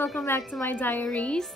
Welcome back to my diaries.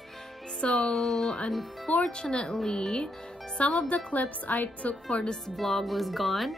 So unfortunately, some of the clips I took for this vlog was gone.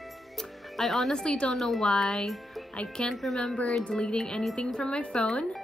I honestly don't know why. I can't remember deleting anything from my phone,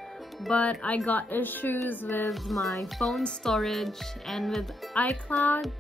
but I got issues with my phone storage and with iCloud.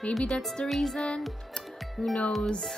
Maybe that's the reason. Who knows?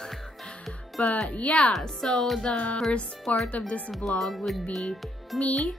But yeah, so the first part of this vlog would be me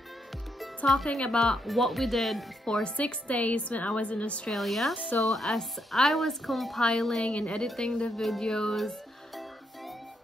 talking about what we did for six days when I was in Australia. So as I was compiling and editing the videos,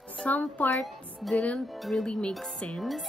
some parts didn't really make sense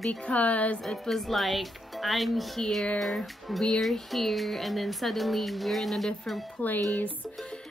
because it was like I'm here, we're here, and then suddenly we're in a different place,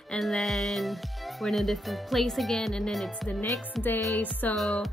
and then we're in a different place again, and then it's the next day. So,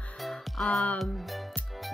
um,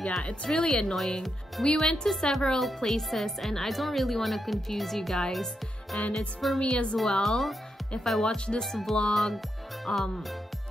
yeah, it's really annoying. We went to several places, and I don't really want to confuse you guys, and it's for me as well. If I watch this vlog, um,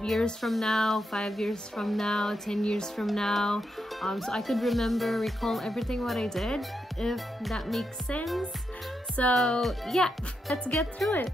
years from now, five years from now, 10 years from now. Um, so I could remember, recall everything what I did, if that makes sense. So yeah, let's get through it.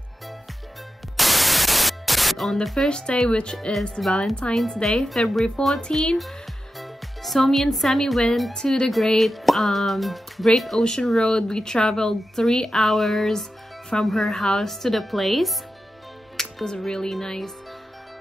On the first day, which is Valentine's Day, February 14, so me and Sammy went to the Great, um, Great Ocean Road. We traveled three hours from her house to the place. It was a really nice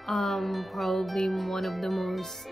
um, probably one of the most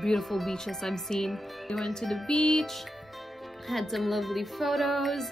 beautiful beaches I've seen. We went to the beach, had some lovely photos,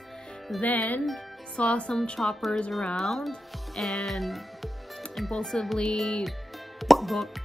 then saw some choppers around and impulsively booked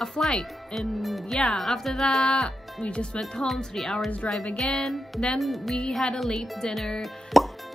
a flight. And yeah, after that, we just went home, three hours drive again. Then we had a late dinner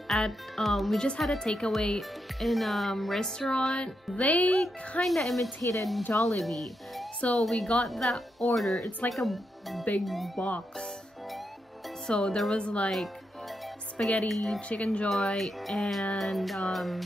at, um, we just had a takeaway in a um, restaurant, they kind of imitated Jollibee. So we got that order. It's like a big box. So there was like spaghetti, chicken joy, and um,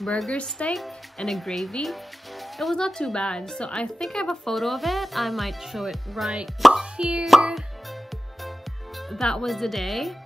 burger steak and a gravy. It was not too bad. So I think I have a photo of it. I might show it right here. That was the day.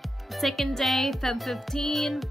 Second day, Feb 15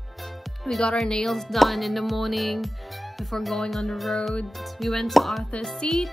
we got our nails done in the morning before going on the road. We went to Arthur's Seat.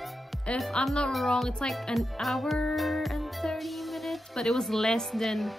If I'm not wrong, it's like an hour and 30 minutes, but it was less than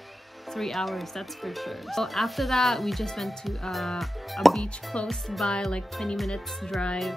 three hours, that's for sure. So after that, we just went to uh, a beach close by, like 20 minutes drive,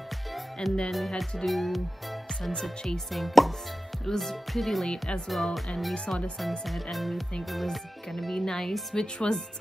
and then we had to do sunset chasing because it was pretty late as well, and we saw the sunset, and we think it was gonna be nice, which was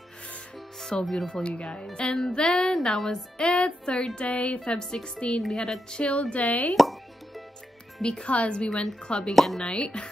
so beautiful you guys. And then that was it third day feb 16 we had a chill day because we went clubbing at night.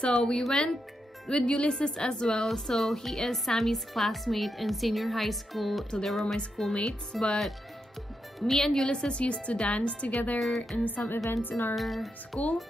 So we went with Ulysses as well. So he is Sammy's classmate in senior high school so they were my schoolmates but me and Ulysses used to dance together in some events in our school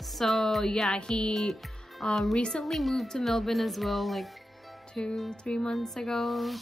so yeah he um, recently moved to Melbourne as well like two, three months ago.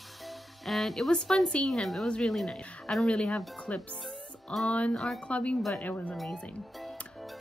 And it was fun seeing him. It was really nice. I don't really have clips on our clubbing, but it was amazing.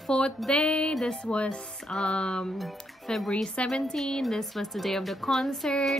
Fourth day, this was um, February 17. This was the day of the concert.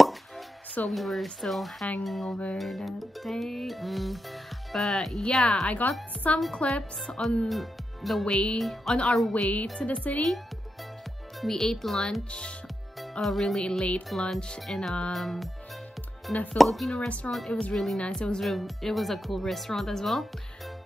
So we were still hangover that day. Mm. But yeah, I got some clips on the way, on our way to the city. We ate lunch a really late lunch in um in a Filipino restaurant. It was really nice. It was it was a cool restaurant as well.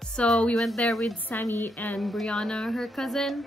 So we went there with Sammy and Brianna, her cousin.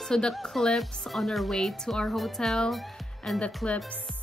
So the clips on our way to our hotel and the clips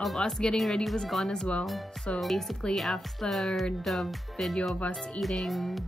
of us getting ready was gone as well. So basically after the video of us eating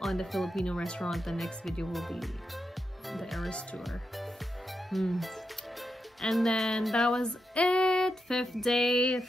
on the Filipino restaurant, the next video will be the Eras tour. Hmm. And then that was it. Fifth day,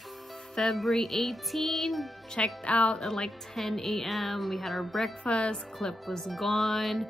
February 18. Checked out at like 10 a.m. We had our breakfast. Clip was gone.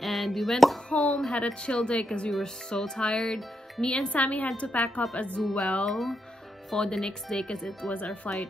And we went home, had a chill day because we were so tired. Me and Sammy had to pack up as well for the next day because it was our flight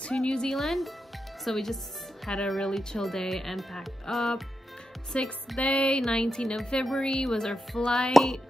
to New Zealand. So we just had a really chill day and packed up. Sixth day, 19th of February was our flight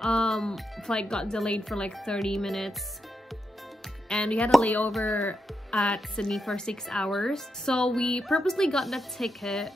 um, flight got delayed for like 30 minutes and we had a layover at Sydney for six hours. So we purposely got the ticket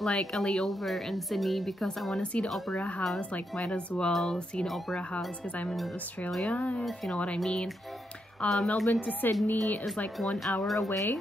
like a layover in Sydney because I want to see the opera house like might as well see the opera house because I'm in Australia if you know what I mean. Uh, Melbourne to Sydney is like one hour away.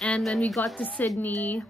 And when we got to Sydney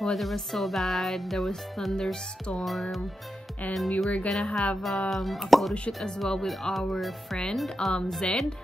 weather was so bad there was thunderstorm and we were gonna have um, a photo shoot as well with our friend um, Zed.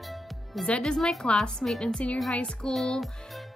Zed is my classmate in senior high school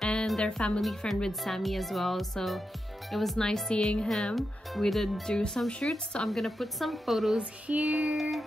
and their family friend with Sammy as well. So it was nice seeing him. We did do some shoots. So I'm gonna put some photos here.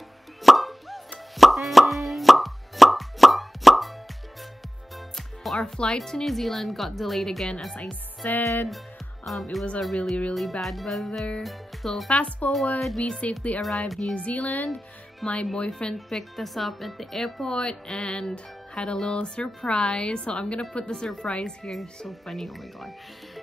Our flight to New Zealand got delayed again as I said. Um, it was a really really bad weather. So fast forward we safely arrived New Zealand. My boyfriend picked us up at the airport and had a little surprise. So i'm gonna put the surprise here. So funny. Oh my god.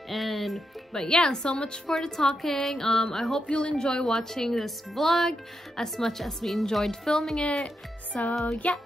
And but yeah so much for the talking. Um i hope you'll enjoy watching this vlog as much as we enjoyed filming it. So yeah.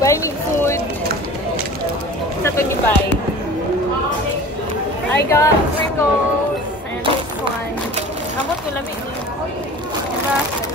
Buy me food. Sa buy I got Pringles and this one. Amot ko lamig ni. Diba?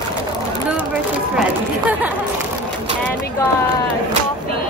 blue versus red. and we got coffee.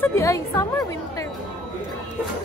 So the ay, summer, winter.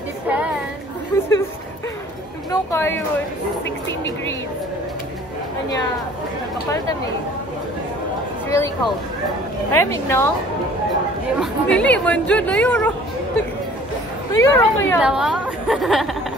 Depends. no kayo. 16 degrees. Kanya, nakapal dami. It's really cold. Maraming, no? Dili, man dyan. Na euro. Na euro kaya. Dawa?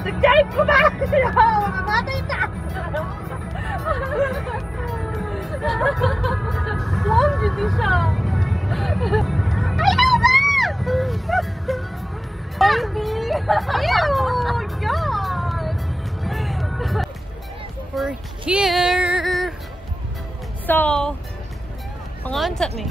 Nag-drive ko ba? Mamatay na! Long dito siya. Ayaw na! Baby! Ayaw! God! We're here. So, on to me.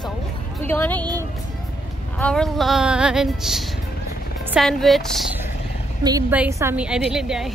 So, we gonna eat our lunch sandwich made by Sammy. I didn't die.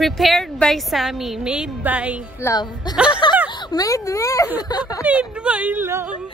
Prepared by Sammy. Made by Love. Made with! Made by love.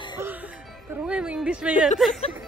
Pero mo English ba yan?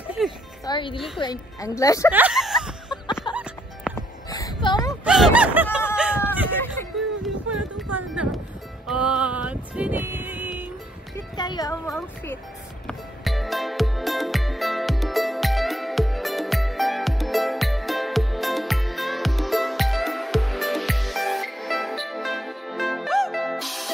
Sorry, dili ko English. Oh, it's fitting! Fit kayo ang outfit.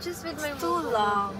Light matches with my Too long.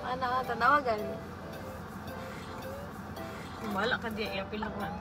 Ano, tanawagan. Wala ka di, i-apil lang man.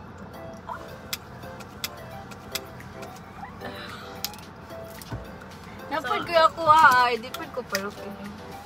Napad ko ako ah. Di pa ko pero.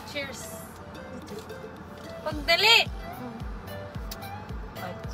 Cheers! Pagdali!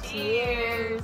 Cheers!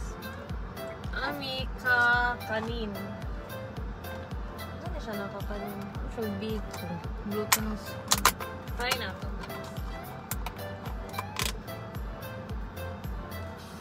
Amika kanin. Ano siya nakakanin? Alphabito. Glutinous. Try natin.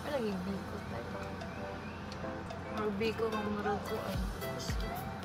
Palagi Biko tayo. Or Biko kung Morocco ay. Ano?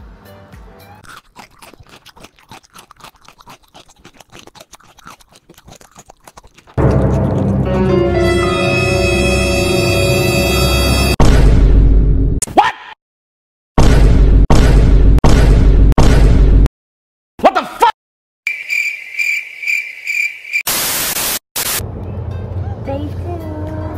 Drive through.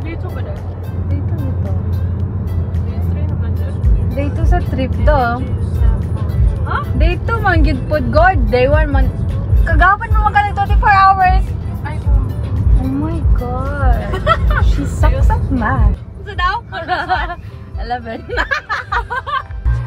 Dito ba na? Dito, dito. Dito sa trip to. Ha? Huh? Dito man gid pod god. Day 1 man. Kagapan mo magkano 24 hours. Oh. my god. She sucks at math. Sa daw? 11.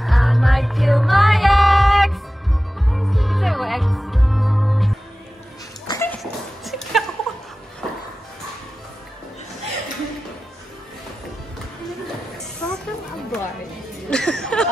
I might kill my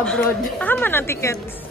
abroad. Tama na tickets.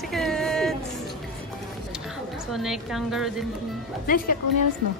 tickets. So, na-kangaroo din. Nice ka kunyas no?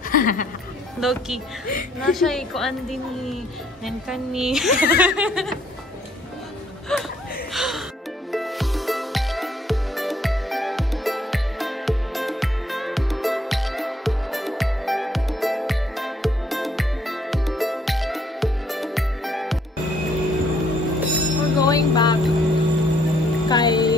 Loki. Na siya ikuan din ni Nenkan ni.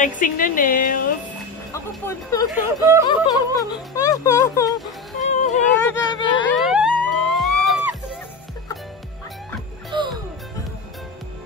Flexing the nails. Ako po.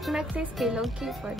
Next is kay Loki pod.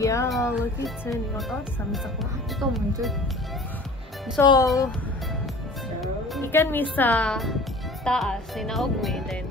Yeah, at it. Not awesome. Sa ko. Man dyan. So, ikan mi sa taas, ni naog mi, then,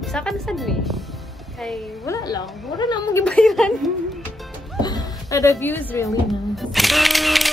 isa ka na sad mi. Kay, wala lang. Wala lang mong gibayan. But the view is really nice.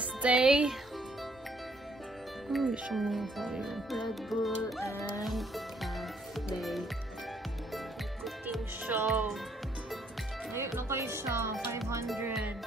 Today is rest day. Gusto mo yung sabi mo. Red Bull and cafe. Cooking show. Ayun siya. 500.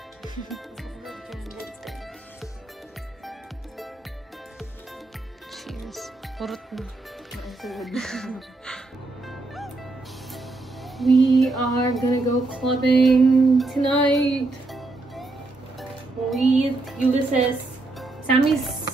Cheers. Purot na. We are gonna go clubbing tonight with Ulysses. Sammy's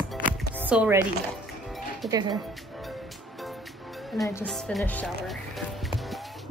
so ready. Look at her. And I just finished shower.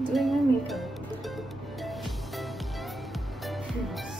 Doing my makeup.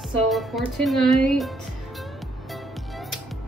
So for tonight,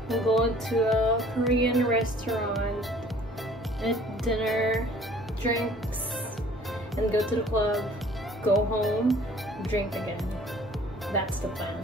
we'll go to a Korean restaurant, eat dinner, drinks, and go to the club, go home, drink again. That's the plan.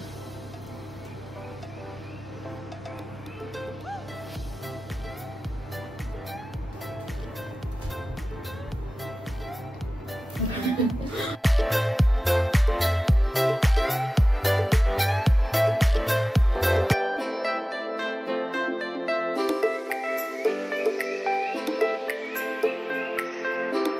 Música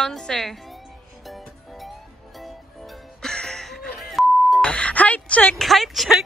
bouncer. Hi, check! Hi, check!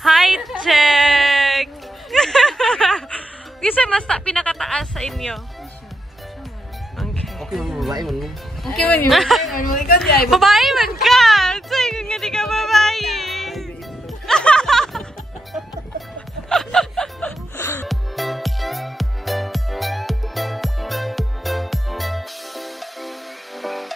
Hi, check! Kasi mas ta- pinakataas sa inyo. Okay. Okay, mga babae man mo. Okay man yun. Okay man Ikaw di ay. Babae man ka! Say, kung hindi ka babae.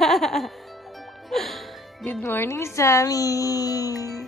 Good morning, Sammy.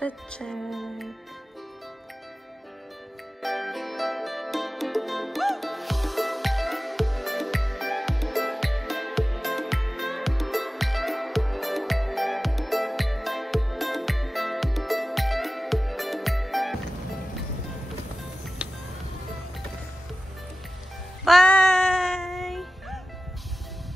Fit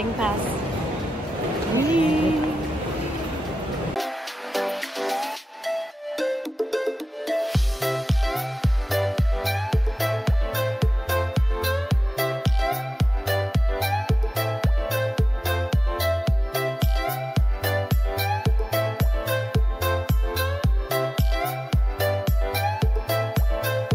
boarding pass. Whee!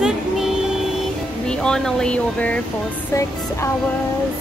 Sydney! We on a layover for six hours.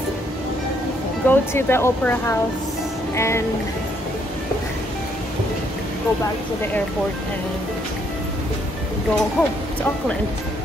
Go to the opera house and go back to the airport and go home to Auckland.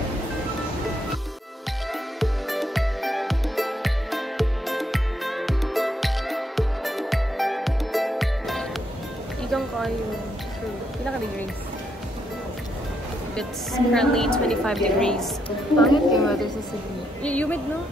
It's currently 25 degrees. Bakit yung weather sa Sydney? Humid, no?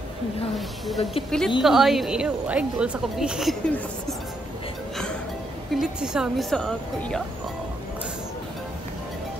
Git pilit ka ay. Ew, ay, goal sa kabi. pilit si Sammy sa ako. Yeah.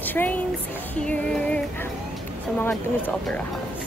Trains here. Sa mga dun sa Opera House.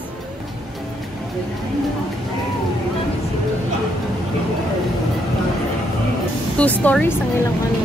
Two stories ang ilang ano,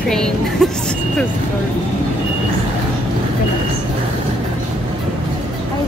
train. Two stories.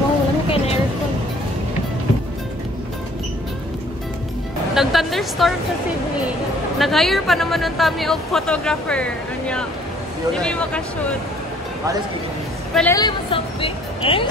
Mahulan kay na aircon. Nag-thunderstorm sa Sydney. Nag-hire pa naman ng tami o photographer. Anya, hindi mo ka-shoot. Palis kikinis. Palala mo sa pic. Eh?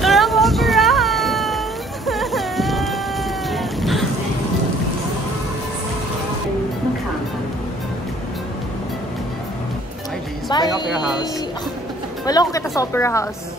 Tara mo, Braham! Bye! Bye, Opera House. Wala ko kita sa opera house.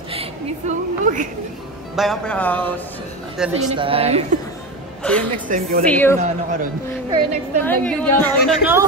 Bye, Opera House. Until next time. See you next time. Wala See you. na ano ka ron. Or next time, wala, ako. I don't know.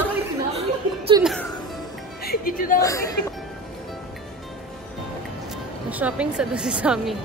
Shopping sa doon si Sammy.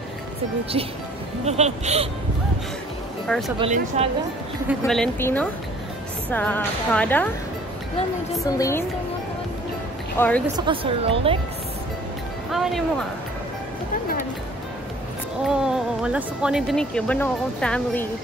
Sa Gucci. Or sa Balenciaga. Valentino. Sa Prada. Celine. Or gusto ka sa Rolex. Ano mo nga? Oh, wala sa kunin din ni Cuba na akong family.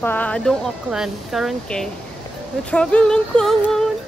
Pa dong Auckland. Karon kay. We travel lang ko alone.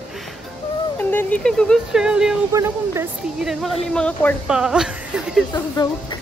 And then, di ka go Australia. Upa na akong bestie. Then, wala may mga kwarta. so broke.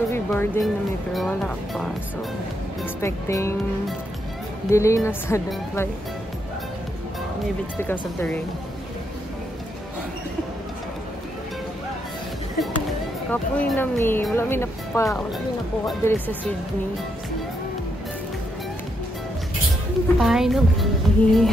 To be boarding na may pero wala pa. So, expecting delay na sa the flight. Maybe it's because of the rain. Kapoy na mi. Wala mi napa, wala mi nakuha diri sa Sydney. Finally.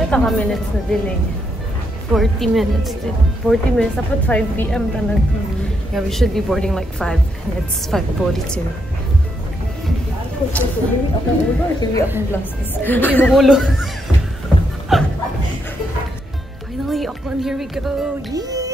Ito ka minutes na delay. 40 minutes. 40 minutes. Dapat 5 p.m. ka. Yeah, we should be boarding like 5. And it's 5.42. Finally, Auckland, here we go. Yee!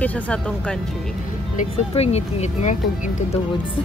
Judgmental kaysa sa atong country. Like, super ngit-ngit. Mura kog into the woods.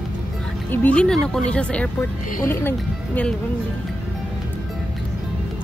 Ibili na nako ni siya sa airport. Uli nag Melbourne.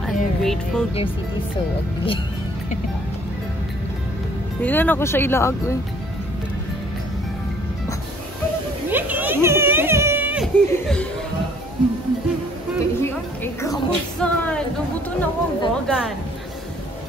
I'm grateful. Your city is so ugly. Hindi na ako siya ilaag eh. Kamusta? Nabuto na akong bogan.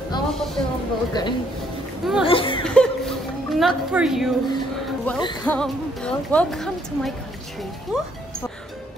Ako pa yung bogan. Not for you. Welcome. Welcome to my country.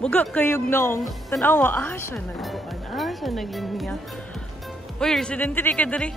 Buga kayog nong. Tanawa, ah, siya nagbuan. Ah, siya naging niya. Uy, resident ka diri.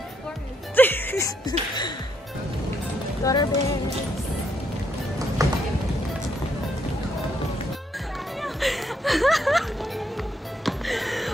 Water bears.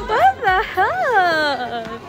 What the hell?